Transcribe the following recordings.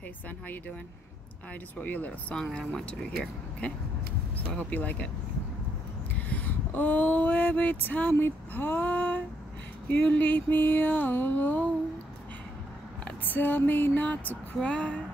Hey son, how you doing? I just wrote you a little song that I want to do here, okay? So I hope you like it. Oh, every time we part, you leave me all alone. I tell me not to cry,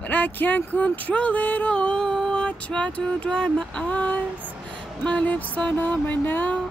but I can't control it all. I try to dry my eyes, my lips are numb right now,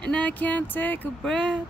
and I can't take a breath.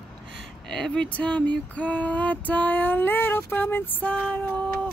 Every time you call, I die a little from inside. Oh,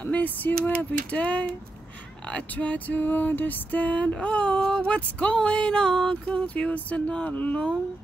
I miss you every day. I try to understand. Oh, what's going on? Confused and not alone.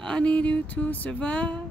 I need you to survive.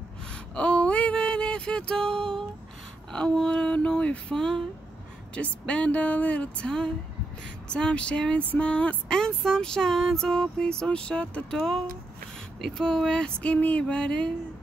Oh, even if you don't, I wanna know you're fine. Just spend a little time. Time sharing smiles and some shines. Oh, please don't shut the door before asking me right in.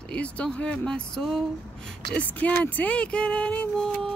Please don't hurt my soul. Just can't take it anymore.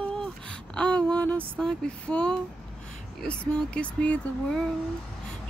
I wanna like before. Your smile gives me the world.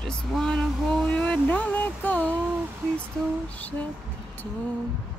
Just wanna hold you and not let go. Please don't shut the door.